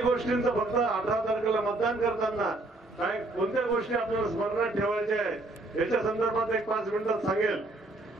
काही गोष्टींचं फक्त अठरा तारखेला मतदान करताना काय कोणत्या गोष्टी आपल्याला स्मरणात ठेवायच्या आहेत याच्या संदर्भात एक पाच मिनिटात सांगेल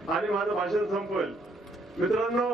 आणि माझं भाषण संपवेल. मित्रांनो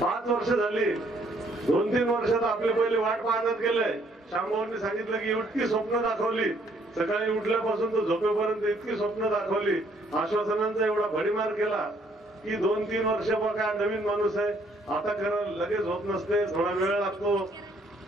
पाच वर्ष झाली. दोन तीन वर्षात आपले पहिले वाट पाहण्यात गेले. श्यामभाऊंनी सांगितलं की इतकी स्वप्न दाखवली. सकाळी उठल्यापासून तर झोपेपर्यंत इतकी स्वप्न दाखवली. आश्वासनांचा एवढा भडीमार केला की दोन तीन वर्ष बघा काय नवीन माणूस आहे. आता खरं लगेच होत नसते थोडा वेळ लागतो.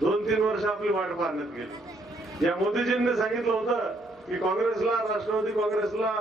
दोन तीन वर्ष आपली वाट पाहण्यात गेली. या मोदीजींनी सांगितलं होतं की काँग्रेसला राष्ट्रवादी काँग्रेसला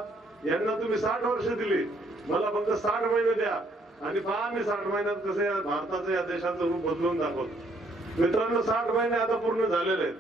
यांना तुम्ही साठ वर्ष दिली. मला फक्त साठ महिने द्या. आणि पहा मी साठ महिन्यात कसं या भारताचं या देशाचं रूप बदलून दाखवतो. मित्रांनो साठ महिने आता पूर्ण झालेले आहेत.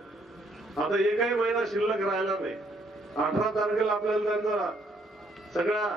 आता एकही महिना शिल्लक राहिला नाही. अठरा तारखेला आपल्याला त्यांचा सगळ्या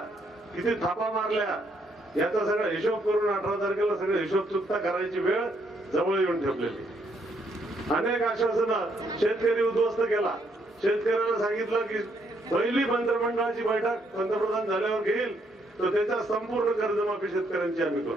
किती थापा मारल्या याचा सगळा हिशोब करून अठरा तारखेला सगळ्या हिशोब चुकता करायची वेळ जवळ येऊन ठेवलेली अनेक आश्वासनं शेतकरी उद्ध्वस्त केला. शेतकऱ्याला सांगितलं की पहिली मंत्रिमंडळाची बैठक पंतप्रधान झाल्यावर घेईल तर त्याच्या संपूर्ण कर्जमाफी शेतकऱ्यांची आम्ही करू.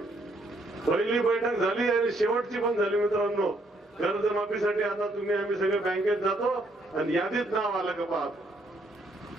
पहिली बैठक झाली आणि शेवटची पण झाली मित्रांनो. कर्जमाफीसाठी आता तुम्ही आम्ही सगळे बँकेत जातो आणि यादीत नाव आलं का पाहतो.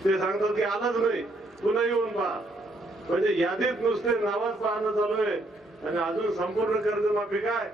ते सांगतात की आलंच नाही पुन्हा येऊन पहा. म्हणजे यादीत नुसते नावाच पाहणं चालू आहे. आणि अजून संपूर्ण कर्जमाफी काय?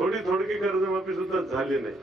थोडी थोडकी कर्जमाफी सुद्धा झाली नाही.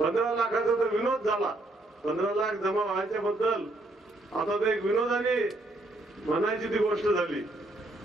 पंधरा लाखाचा तर विनोद झाला. पंधरा लाख जमा व्हायच्या बद्दल आता ते एक विनोदाने म्हणायची ती गोष्ट झाली.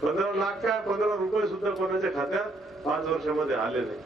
पंधरा लाख काय? पंधरा रुपये सुद्धा कोणाच्या खात्यात पाच वर्षामध्ये आले नाही.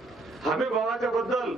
हमी भावाच्या बद्दल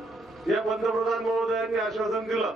या पंतप्रधान महोदयांनी आश्वासन दिलं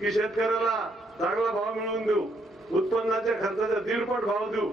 की शेतकऱ्याला चांगला भाव मिळवून देऊ. उत्पन्नाच्या खर्चाचा दीडपट भाव देऊ.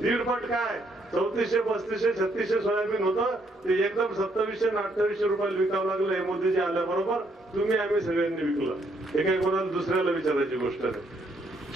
दीडपट काय? चौतीसशे पस्तीसशे छत्तीसशे सोयाबीन होतं. ते एकदम सत्तावीसशे अठ्ठावीसशे रुपयाला विकावं लागलं. हे मोदीजी आल्याबरोबर तुम्ही आम्ही सगळ्यांनी विकलं. हे काही कोणाला दुसऱ्याला विचारायची गोष्ट नाही.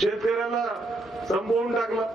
शेतकऱ्याला संपवून टाकलं.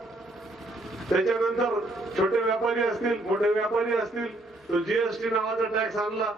त्याच्यानंतर छोटे व्यापारी असतील मोठे व्यापारी असतील तो जीएसटी नावाचा टॅक्स आणला.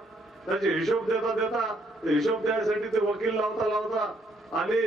त्याचे हिशोब देता देता हिशोब द्यायसाठी ते वकील लावता लावता आणि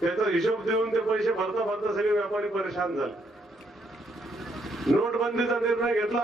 त्याचा हिशोब देऊन ते पैसे भरता भरता सगळे व्यापारी परेशान झाले. नोटबंदीचा निर्णय घेतला.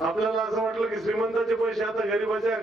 आपल्याला असं वाटलं की श्रीमंताचे पैसे आता गरीबाच्या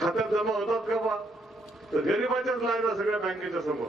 खात्यात जमा होतात का बा? तर गरीबाच्याच लाईना सगळ्या बँकेच्या समोर.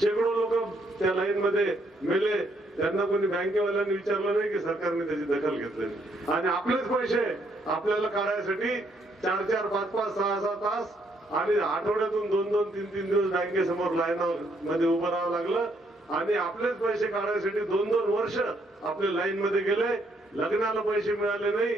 शेकडो लोक त्या लाईन मध्ये मेले. त्यांना कोणी बँकेवाल्यांनी विचारलं नाही की सरकारने त्याची दखल घेतली. आणि आपलेच पैसे आपल्याला काढायसाठी चार चार पाच पाच सहा सहा तास आणि आठवड्यातून दोन दोन तीन तीन दिवस बँकेसमोर लाईन मध्ये उभं राहावं लागलं. आणि आपलेच पैसे काढायसाठी दोन दोन वर्ष आपले लाईन मध्ये गेले. लग्नाला पैसे मिळाले नाही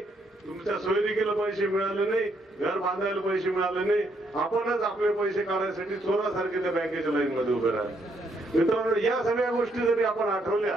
तुमच्या सोयरिकीला पैसे मिळाले नाही घर बांधायला पैसे मिळाले नाही. आपणच आपले पैसे काढायसाठी चोरासारखे त्या बँकेच्या लाईन मध्ये उभे राहिले. मित्रांनो या सगळ्या गोष्टी जरी आपण आठवल्या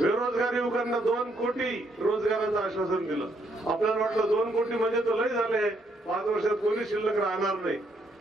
बेरोजगार युवकांना दोन कोटी रोजगाराचं आश्वासन दिलं. आपल्याला वाटलं दोन कोटी म्हणजे तर लय झाले पाच वर्षात कोणी शिल्लक राहणार नाही.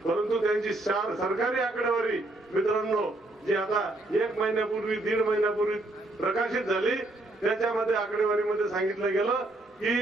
परंतु त्यांची सार- सरकारी आकडेवारी मित्रांनो जी आता एक महिन्यापूर्वी दीड महिन्यापूर्वी प्रकाशित झाली त्याच्यामध्ये आकडेवारीमध्ये सांगितलं गेलं की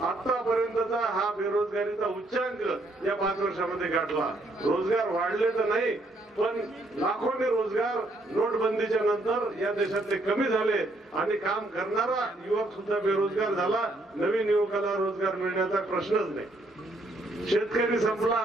आतापर्यंतचा हा बेरोजगारीचा उच्चांक या पाच वर्षामध्ये गाठला. रोजगार वाढले तर नाही पण लाखोनी रोजगार नोटबंदीच्या नंतर या देशातले कमी झाले आणि काम करणारा युवक सुद्धा बेरोजगार झाला. नवीन युवकाला रोजगार मिळण्याचा प्रश्नच नाही. शेतकरी संपला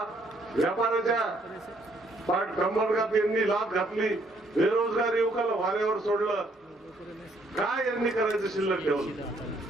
व्यापाराच्या पाठ कंबरगात यांनी लाभ घातली. बेरोजगार युवकाला वाऱ्यावर सोडलं. काय यांनी करायचं शिल्लक ठेवलं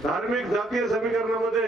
धार्मिक जातीय समीकरणामध्ये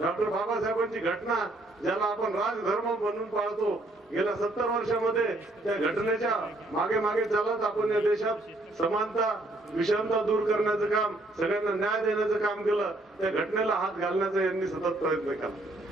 डॉक्टर बाबासाहेबांची घटना ज्याला आपण राजधर्म म्हणून पाळतो गेल्या सत्तर वर्षामध्ये त्या घटनेच्या मागे मागे चालत आपण या देशात समानता विषमता दूर करण्याचं काम सगळ्यांना न्याय देण्याचं काम केलं त्या घटनेला हात घालण्याचा यांनी सतत प्रयत्न केला.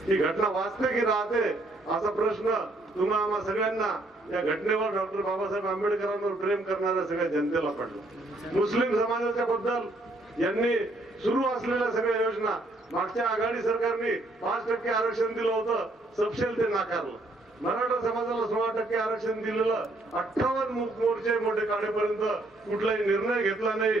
ही घटना वाचते की राहते असा प्रश्न तुम्हा आम्हा सगळ्यांना या घटनेवर डॉक्टर बाबासाहेब आंबेडकरांवर प्रेम करणाऱ्या सगळ्या जनतेला पडलं मुस्लिम समाजाच्या बद्दल यांनी सुरू असलेल्या सगळ्या योजना मागच्या आघाडी सरकारने पाच टक्के आरक्षण दिलं होतं सपशेल ते नाकारलं. मराठा समाजाला सोळा टक्के आरक्षण दिलेलं अठ्ठावन्न मोर्चे मोठे काढेपर्यंत कुठलाही निर्णय घेतला नाही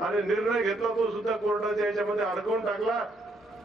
आणि निर्णय घेतला तो सुद्धा कोर्टाच्या याच्यामध्ये अडकवून टाकला.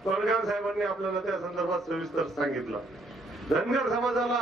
पडगार साहेबांनी आपल्याला त्या संदर्भात सविस्तर सांगितलं. धनगर समाजाला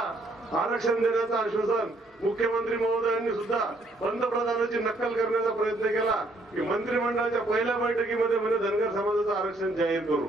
आरक्षण देण्याचं आश्वासन मुख्यमंत्री महोदयांनी सुद्धा पंतप्रधानाची नक्कल करण्याचा प्रयत्न केला की मंत्रिमंडळाच्या पहिल्या बैठकीमध्ये म्हणे धनगर समाजाचं आरक्षण जाहीर करू.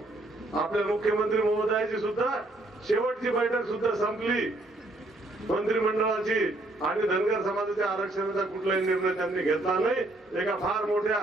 आपल्या मुख्यमंत्री महोदयाची सुद्धा शेवटची बैठक सुद्धा संपली. मंत्रिमंडळाची आणि धनगर समाजाच्या आरक्षणाचा कुठलाही निर्णय त्यांनी घेतला नाही. एका फार मोठ्या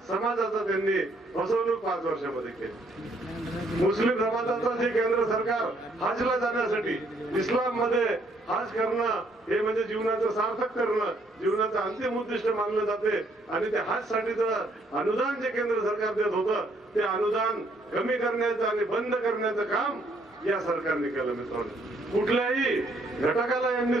समाजाचा त्यांनी फसवणूक पाच वर्षामध्ये केली. मुस्लिम समाजाचा जे केंद्र सरकार हजला जाण्यासाठी इस्लाममध्ये हज करणं हे म्हणजे जीवनाचं सार्थक करणं जीवनाचं अंतिम उद्दिष्ट मानलं जाते आणि ते हज साठीचं अनुदान जे केंद्र सरकार देत होतं ते अनुदान कमी करण्याचं आणि बंद करण्याचं काम या सरकारने केलं मित्रांनो. कुठल्याही घटकाला यांनी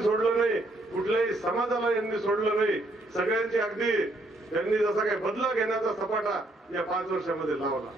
सोडलं नाही कुठल्याही समाजाला यांनी सोडलं नाही. सगळ्यांची अगदी त्यांनी जसा काही बदला घेण्याचा सपाटा या पाच वर्षामध्ये लावला.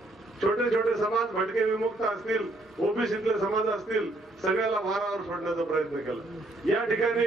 छोटे छोटे समाज भटके विमुक्त असतील ओबीसीतले समाज असतील सगळ्याला वारावर सोडण्याचा प्रयत्न केला. या ठिकाणी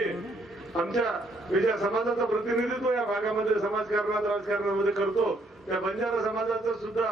आमच्या विजय समाजाचं प्रतिनिधित्व या भागामध्ये समाजकारणात राजकारणामध्ये करतो. त्या बंजारा समाजाचं सुद्धा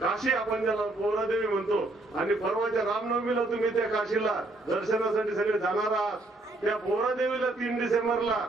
काशी आपण ज्याला पोहरादेवी म्हणतो आणि परवाच्या रामनवमीला तुम्ही त्या काशीला दर्शनासाठी सगळे जाणार आहात. त्या पोहरादेवीला तीन डिसेंबरला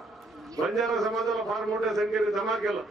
बंजारा समाजाला फार मोठ्या संख्येने जमा केलं.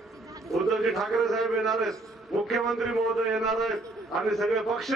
उद्धवजी ठाकरे साहेब येणार आहेत. मुख्यमंत्री महोदय येणार आहेत. आणि सगळे पक्ष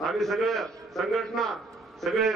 आणि सगळे संघटना सगळे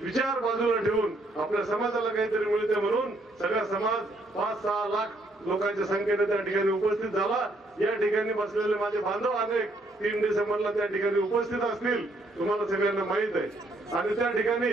विचार बाजूला ठेवून आपल्या समाजाला काहीतरी मिळते म्हणून सगळा समाज पाच सहा लाख लोकांच्या संख्येने त्या ठिकाणी उपस्थित झाला. या ठिकाणी बसलेले माझे बांधव अनेक तीन डिसेंबरला त्या ठिकाणी उपस्थित असतील तुम्हाला सगळ्यांना माहीत आहे. आणि त्या ठिकाणी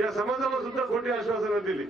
या समाजाला सुद्धा खोटी आश्वासनं दिली.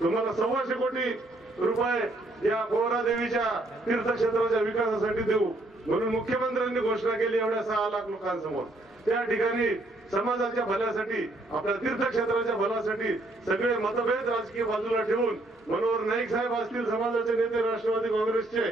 तुम्हाला सव्वाशे कोटी रुपये या पोहरा देवीच्या तीर्थक्षेत्राच्या विकासासाठी देऊ. म्हणून मुख्यमंत्र्यांनी घोषणा केली एवढ्या सहा लाख लोकांसमोर. त्या ठिकाणी समाजाच्या भल्यासाठी आपल्या तीर्थक्षेत्राच्या भल्यासाठी सगळे मतभेद राजकीय बाजूला ठेवून मनोहर नाईक साहेब असतील समाजाचे नेते राष्ट्रवादी काँग्रेसचे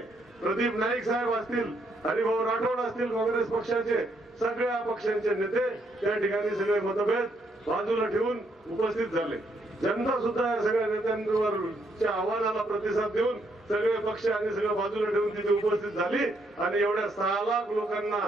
प्रदीप नाईक साहेब असतील हरिभाऊ राठोड असतील काँग्रेस पक्षाचे सगळ्या पक्षांचे नेते त्या ठिकाणी सगळे मतभेद बाजूला ठेवून उपस्थित झाले. जनता सुद्धा या सगळ्या नेत्यांवरच्या आव्हानाला प्रतिसाद देऊन सगळे पक्ष आणि सगळं बाजूला ठेवून तिथे उपस्थित झाली. आणि एवढ्या सहा लाख लोकांना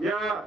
या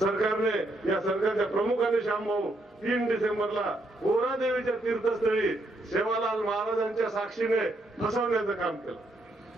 सरकारने या सरकारच्या प्रमुखाने श्यामभाऊ तीन डिसेंबरला गोरा देवीच्या तीर्थस्थळी सेवालाल महाराजांच्या साक्षीने फसवण्याचं काम केलं.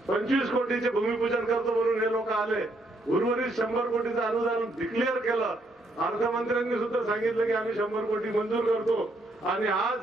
पंचवीस कोटीचे भूमिपूजन करतो म्हणून हे लोक आले. उर्वरित शंभर कोटीचं अनुदान डिक्लेअर केलं. अर्थमंत्र्यांनी सुद्धा सांगितलं की आम्ही शंभर कोटी मंजूर करतो. आणि आज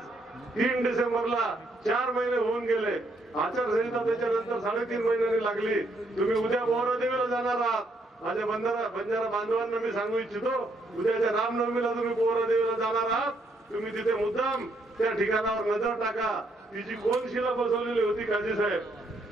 तीन डिसेंबरला चार महिने होऊन गेले. आचारसंहिता त्याच्यानंतर साडेतीन महिन्यांनी लागली. तुम्ही उद्या बोरा देवीला जाणार आहात. माझ्या बंधारा बंजारा बांधवांना मी सांगू इच्छितो उद्याच्या रामनवमीला तुम्ही पोहरा देवीला जाणार आहात. तुम्ही तिथे मुद्दाम त्या ठिकाणावर नजर टाका. ती जी कोण शिला बसवलेली होती काजी साहेब?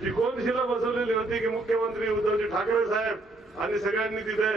जी कोण शिला बसवलेली होती की मुख्यमंत्री उद्धवजी ठाकरे साहेब? आणि सगळ्यांनी तिथे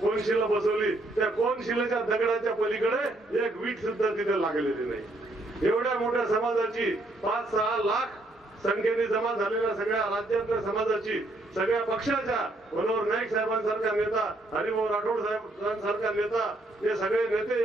कोण शिला बसवली त्या कोण शिलेच्या दगडाच्या पलीकडे एक वीट सुद्धा तिथे लागलेली नाही. एवढ्या मोठ्या समाजाची पाच सहा लाख संख्येने जमा झालेल्या सगळ्या राज्यातल्या समाजाची सगळ्या पक्षाच्या मनोहर नाईक साहेबांसारखा नेता हरिभाऊ राठोड साहेबांसारखा नेता हे सगळे नेते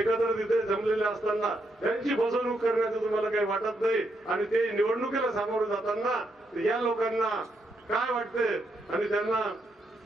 एकत्र तिथे जमलेले असताना त्यांची फसवणूक करण्याचं तुम्हाला काही वाटत नाही आणि ते निवडणुकीला सामोरे जाताना या लोकांना काय वाटते आणि त्यांना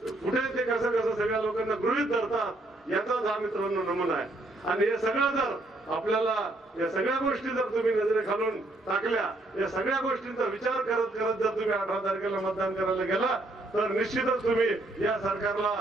कुठे ते कसं कसं सगळ्या लोकांना गृहित धरतात याचाच हा मित्रांनो नमुना आहे. आणि हे सगळं जर आपल्याला या सगळ्या गोष्टी जर तुम्ही नजरे खालून टाकल्या या सगळ्या गोष्टींचा विचार करत करत जर तुम्ही अठरा तारखेला मतदान करायला गेला तर निश्चितच तुम्ही या सरकारला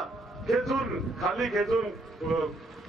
खेचून खाली खेचून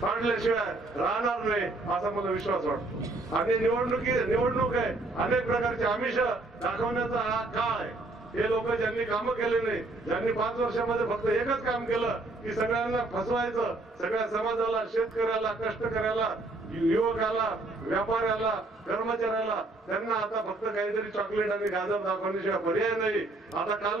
पाडल्याशिवाय राहणार नाही असा मला विश्वास वाटतो. आणि निवडणुकी निवडणूक आहे अनेक प्रकारचे आमिष दाखवण्याचा हा काळ आहे. हे लोक ज्यांनी कामं केले नाही ज्यांनी पाच वर्षामध्ये फक्त एकच काम केलं की सगळ्यांना फसवायचं सगळ्या समाजाला शेतकऱ्याला कष्टकऱ्याला युवकाला व्यापाऱ्याला कर्मचाऱ्याला त्यांना आता फक्त काहीतरी चॉकलेट आणि गाजर दाखवण्याशिवाय पर्याय नाही. आता काल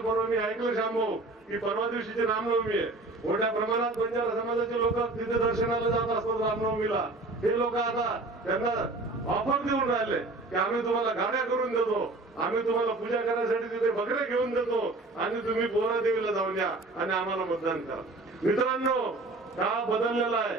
परवा मी ऐकलं शांभू की परवा दिवशीची रामनवमी आहे. मोठ्या प्रमाणात बंजारा समाजाचे लोक तिथे दर्शनाला जात असतात रामनवमीला. हे लोक आता त्यांना ऑफर देऊन राहिले की आम्ही तुम्हाला गाड्या करून देतो. आम्ही तुम्हाला पूजा करण्यासाठी तिथे बकरे घेऊन देतो. आणि तुम्ही पोरा देवीला जाऊन या आणि आम्हाला मतदान करा. मित्रांनो काळ बदललेला आहे.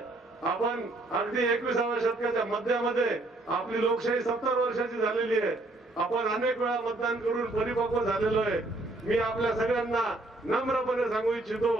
आपण अगदी एकविसाव्या शतकाच्या मध्यामध्ये आपली लोकशाही सत्तर वर्षाची झालेली आहे. आपण अनेक वेळा मतदान करून परिपक्व झालेलो आहे. मी आपल्या सगळ्यांना नम्रपणे सांगू इच्छितो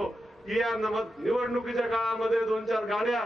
की या निवडणुकीच्या काळामध्ये दोन चार गाड्या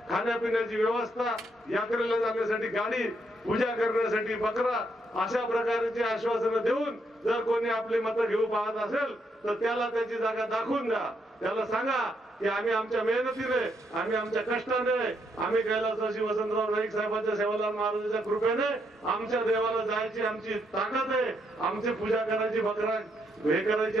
खाण्यापिण्याची व्यवस्था यात्रेला जाण्यासाठी गाडी पूजा करण्यासाठी बकरा अशा प्रकारची आश्वासनं देऊन जर कोणी आपली मतं घेऊ पाहत असेल तर त्याला त्याची जागा दाखवून द्या. त्याला सांगा की आम्ही आमच्या मेहनतीने आम्ही आमच्या कष्टाने आम्ही कैलासवासी वसंतराव नाईक साहेबांच्या सेवालाल महाराजांच्या कृपेने आमच्या देवाला जायची आमची ताकद आहे. आमची पूजा करायची बकरा हे करायची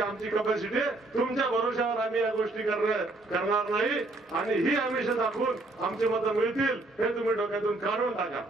आमची कपॅसिटी तुमच्या भरोशावर आम्ही या गोष्टी करणार करणार नाही. आणि ही आमिष दाखवून आमची मतं मिळतील हे तुम्ही डोक्यातून काढून टाका.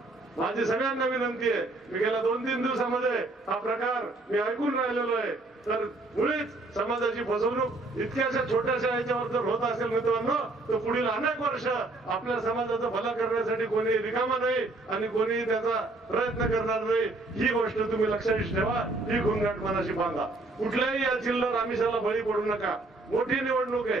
माझी सगळ्यांना विनंती आहे. मी गेल्या दोन तीन दिवसामध्ये हा प्रकार मी ऐकून राहिलेलो आहे. तर मुळीच समाजाची फसवणूक इतक्याशा छोट्याशा याच्यावर जर होत असेल मित्रांनो तर पुढील अनेक वर्ष आपल्या समाजाचं भला करण्यासाठी कोणी रिकामा नाही आणि कोणी त्याचा प्रयत्न करणार नाही. ही गोष्ट तुम्ही लक्षात ठेवा ही गुणगाठ मनाशी बांधा. कुठल्याही या चिल्लर आमिषाला बळी पडू नका. मोठी निवडणूक आहे.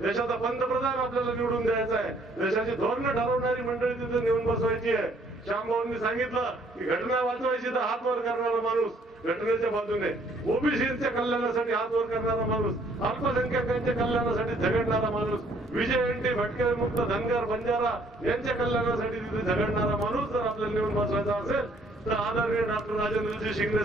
देशाचा पंतप्रधान आपल्याला निवडून द्यायचा आहे. देशाची धोरणं ठरवणारी मंडळी तिथे नेऊन बसवायची आहे. श्यामभाऊंनी सांगितलं की घटना वाचवायची तर हात वर करणारा माणूस घटनेच्या बाजूने ओबीसीच्या कल्याणासाठी हात वर करणारा माणूस अल्पसंख्याकांच्या कल्याणासाठी झगडणारा माणूस विजय एनटी भटके मुक्त धनगर बंजारा यांच्या कल्याणासाठी तिथे झगडणारा माणूस जर आपल्याला नेऊन बसवायचा असेल तर आदरणीय डॉक्टर राजेंद्रजी शिंदे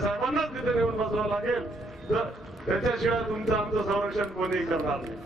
साहेबांनाच तिथे नेऊन बसवावं लागेल. तर त्याच्याशिवाय तुमचं आमचं संरक्षण कोणीही करणार नाही.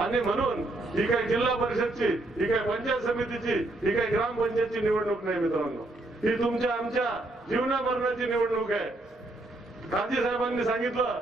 आणि म्हणून ही काही जिल्हा परिषदची ही काही पंचायत समितीची ही काही ग्रामपंचायतची निवडणूक नाही मित्रांनो. ही तुमच्या आमच्या जीवना मरणाची निवडणूक आहे. काजी साहेबांनी सांगितलं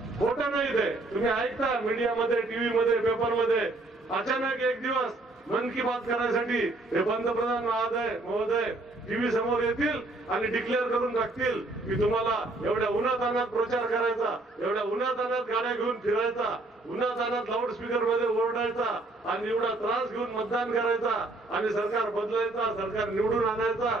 खोटं नाही ते. तुम्ही ऐकता मीडियामध्ये टीव्ही मध्ये पेपरमध्ये अचानक एक दिवस मन की बात करायसाठी हे पंतप्रधान महोदय महोदय टीव्ही समोर येतील आणि डिक्लेअर करून टाकतील की तुम्हाला एवढ्या उन्हातानात प्रचार करायचा एवढ्या उन्हातानात गाड्या घेऊन फिरायचा उन्हातानात लाऊडस्पीकरमध्ये ओरडायचा आणि एवढा त्रास घेऊन मतदान करायचा आणि सरकार बदलायचा सरकार निवडून आणायचा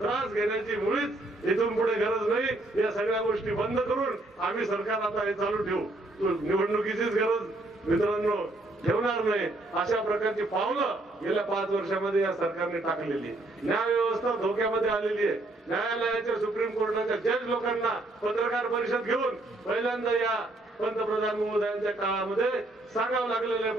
त्रास घेण्याची मुळीच इथून पुढे गरज नाही. या सगळ्या गोष्टी बंद करून आम्ही सरकार आता हे चालू ठेवू. निवडणुकीचीच गरज मित्रांनो ठेवणार नाही. अशा प्रकारची पावलं गेल्या पाच वर्षामध्ये या सरकारने टाकलेली न्याय व्यवस्था धोक्यामध्ये आलेली आहे. न्यायालयाच्या सुप्रीम कोर्टाच्या जज लोकांना पत्रकार परिषद घेऊन पहिल्यांदा या पंतप्रधान महोदयांच्या काळामध्ये सांगावं लागलेलं आहे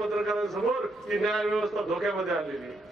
पत्रकारांसमोर की न्याय व्यवस्था धोक्यामध्ये आलेली आहे.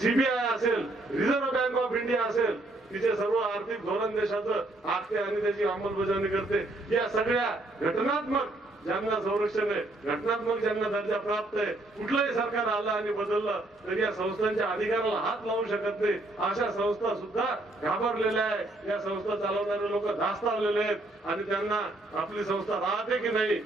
सीबीआय असेल रिझर्व्ह बँक ऑफ इंडिया असेल तिचे सर्व आर्थिक धोरण देशाचं आखते आणि त्याची अंमलबजावणी करते. या सगळ्या घटनात्मक ज्यांना संरक्षण आहे घटनात्मक ज्यांना दर्जा प्राप्त आहे कुठलंही सरकार आलं आणि बदललं तरी या संस्थांच्या अधिकाराला हात लावू शकत नाही. अशा संस्था सुद्धा घाबरलेल्या आहेत. या संस्था चालवणारे लोक धास्तावलेले आहेत आणि त्यांना आपली संस्था राहते की नाही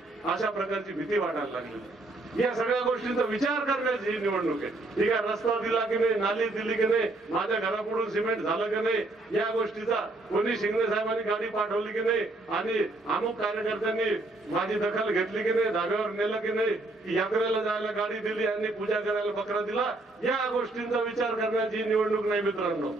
अशा प्रकारची भीती वाटायला लागलेली आहे. या सगळ्या गोष्टींचा विचार करण्याची ही निवडणूक आहे. ठीक आहे रस्ता दिला की नाही नाली दिली की नाही माझ्या घरापुढून सिमेंट झालं की नाही या गोष्टीचा कोणी शिंगणे साहेबांनी गाडी पाठवली की नाही आणि अमुक कार्यकर्त्यांनी माझी दखल घेतली की नाही धाब्यावर नेलं की नाही यात्रेला जायला गाडी दिली आणि पूजा करायला बकरा दिला या गोष्टींचा विचार करण्याची निवडणूक नाही मित्रांनो.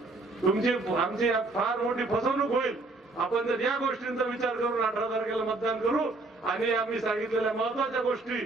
तुमची आमची फार मोठी फसवणूक होईल. आपण जर या गोष्टींचा विचार करून अठरा तारखेला मतदान करू आणि आम्ही सांगितलेल्या महत्त्वाच्या गोष्टी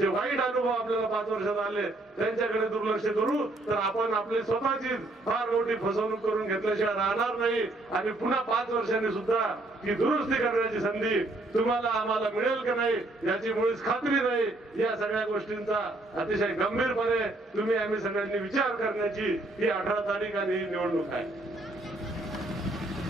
जे वाईट अनुभव आपल्याला पाच वर्षात आले त्यांच्याकडे दुर्लक्ष करू तर आपण आपली स्वतःची फार मोठी फसवणूक करून घेतल्याशिवाय राहणार नाही. आणि पुन्हा पाच वर्षांनी सुद्धा ती दुरुस्ती करण्याची संधी तुम्हाला आम्हाला मिळेल का नाही याची मुळीच खात्री नाही. या सगळ्या गोष्टींचा अतिशय गंभीरपणे तुम्ही आम्ही सगळ्यांनी विचार करण्याची ही अठरा तारीख आणि ही निवडणूक आहे.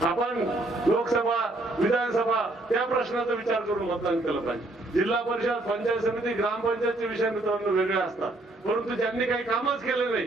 आपण लोकसभा विधानसभा त्या प्रश्नाचा विचार करून मतदान केलं पाहिजे. जिल्हा परिषद पंचायत समिती ग्रामपंचायतचे विषय मित्रांनो वेगळे असतात. परंतु ज्यांनी काही कामच केलं नाही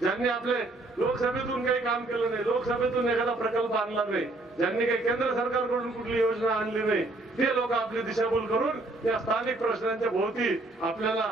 ज्यांनी आपले लोकसभेतून काही काम केलं नाही लोकसभेतून एखादा प्रकल्प आणला नाही ज्यांनी काही केंद्र सरकारकडून कुठली योजना आणली नाही ते लोक आपली दिशाभूल करून या स्थानिक प्रश्नांच्या भोवती आपल्याला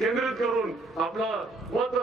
केंद्रित करून आपलं मत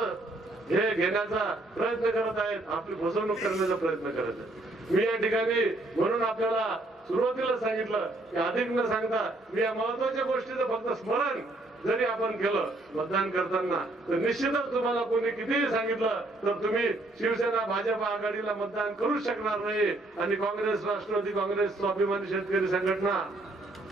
हे घेण्याचा प्रयत्न करत आहेत. आपली फसवणूक करण्याचा प्रयत्न करत आहेत. मी या ठिकाणी म्हणून आपल्याला सुरुवातीला सांगितलं की अधिक न सांगता मी या महत्त्वाच्या गोष्टीचं फक्त स्मरण जरी आपण केलं मतदान करताना तर निश्चितच तुम्हाला कोणी कितीही सांगितलं तर तुम्ही शिवसेना भाजप आघाडीला मतदान करू शकणार नाही. आणि काँग्रेस राष्ट्रवादी काँग्रेस स्वाभिमानी शेतकरी संघटना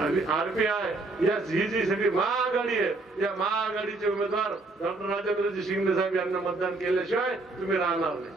आणि आरपीआय या ही जी सगळी महाआघाडी आहे. या महाआघाडीचे उमेदवार डॉक्टर राजेंद्रजी शिंदे साहेब यांना मतदान केल्याशिवाय तुम्ही राहणार नाही.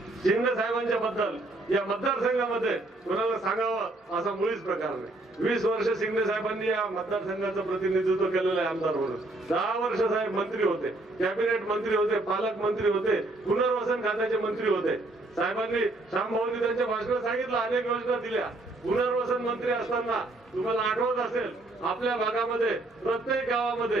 शिंदे साहेबांच्या बद्दल या मतदारसंघामध्ये कोणाला सांगावं असा मुळीच प्रकार नाही. वीस वर्ष शिंदे साहेबांनी या मतदारसंघाचं प्रतिनिधित्व केलेलं आहे आमदार म्हणून. दहा वर्ष साहेब मंत्री होते कॅबिनेट मंत्री होते पालक मंत्री होते पुनर्वसन खात्याचे मंत्री होते. साहेबांनी श्यामभाऊनी त्यांच्या भाषणात सांगितलं अनेक योजना दिल्या. पुनर्वसन मंत्री असताना तुम्हाला आठवत असेल आपल्या भागामध्ये प्रत्येक गावामध्ये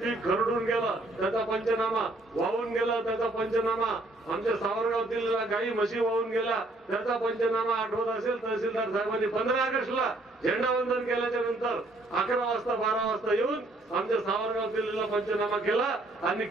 पीक खरडून गेलं त्याचा पंचनामा वाहून गेला त्याचा पंचनामा आमच्या सावरगावातील गाई म्हशी वाहून गेला त्याचा पंचनामा आठवत असेल तहसीलदार साहेबांनी पंधरा ऑगस्टला झेंडावंदन केल्याच्यानंतर अकरा वाजता बारा वाजता येऊन आमच्या सावरगाव दिल्लीला पंचनामा केला आणि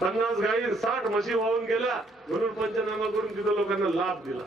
पन्नास गाई साठ म्हशी वाहून गेल्या म्हणून पंचनामा करून तिथं लोकांना लाभ दिला.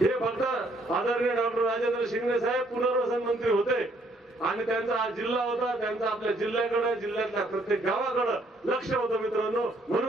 हे फक्त आदरणीय डॉक्टर राजेंद्र शिंगणे साहेब पुनर्वसन मंत्री होते. आणि त्यांचा हा जिल्हा होता त्यांचा आपल्या जिल्ह्याकडे जिल्ह्यातल्या प्रत्येक गावाकडे लक्ष होतं मित्रांनो. म्हणून